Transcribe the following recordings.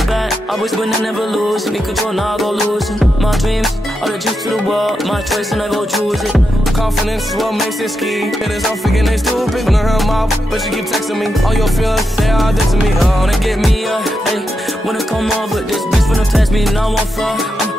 I was winning, never losing. In control, now I go losing. My dreams are the juice to the world. My choice, and I go choose it. Confidence is what makes it ski. Hitters, I'm thinking they stupid. Learn her mouth, but she keep texting me. All your feelings, they are dead to me. Uh, Wanna get me up, hey. Wanna come over, this bitch wanna test me, now I'm far. Uh,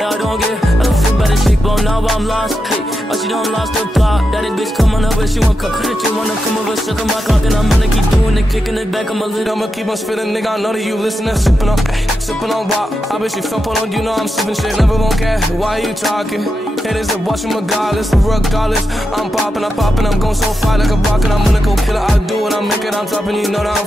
yeah, I don't get, I don't feel better but now I'm lost. Hey, but she don't lost the plot. That bitch coming over, she want cook. She wanna come over, suck on my cock, and I'm gonna keep doing it, kicking it back. I'm a little. I'ma keep on spitting, nigga. I know that you listening. Sipping on, sipping on wop. I bet you felt on, you know I'm sipping shit. Never won't care. Why you talking? Haters that watching regardless, regardless. I'm popping, I'm popping, I'm going so far like a rocket. I'm gonna go killer. I do it, I make it. I'm topping, you know that I'm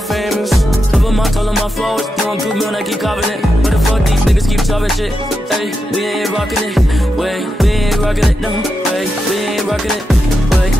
famous. Cover my toll on my flows, don't prove me when I keep covering it. What the fuck these niggas keep talking shit? Hey, we ain't rocking it. Wait, we ain't rocking it. No, wait, we ain't rocking it. Wait,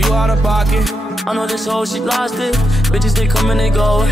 You out of pocket, I know this whole shit lost it. Bitches they come and they go.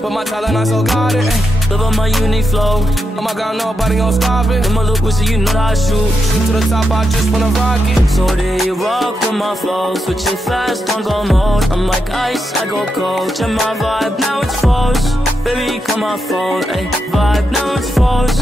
but my talent I so got it. Live on my unique flow. Oh my god, nobody gon' stop it. When my look was you know that I shoot. Shoot to the top, I just wanna rock it. So they rock with my flow, switching fast on go mode. I'm like ice, I go cold. Check my vibe, now it's false. Baby, come my phone, ayy. Vibe, now it's false.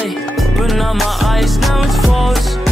Ayy, burn out my eyes, now it's froze.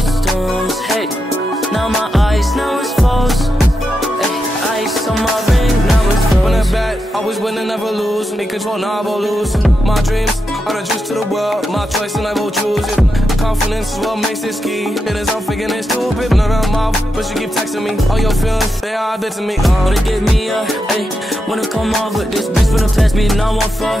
Always win and never lose. In control, now I won't lose. My dreams are the juice to the world. My choice and I will choose it. Confidence is what makes it ski. Haters, I'm thinking they stupid. Learn her mouth, but she keep texting me. All your feelings, they are dead to me. Uh. Wanna get me up, ayy Wanna come over, this bitch wanna test me, now I'm far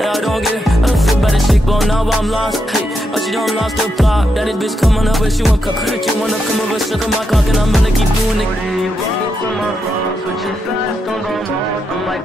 Yeah, I don't get, I don't feel but now I'm lost, hey But she don't lost the plot, that bitch coming on over, she want cook She wanna come over, suck on my cock, and I'm gonna keep doing it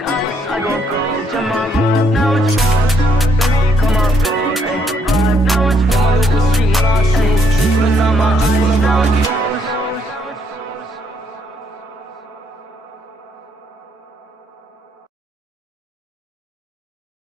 like I go cold, check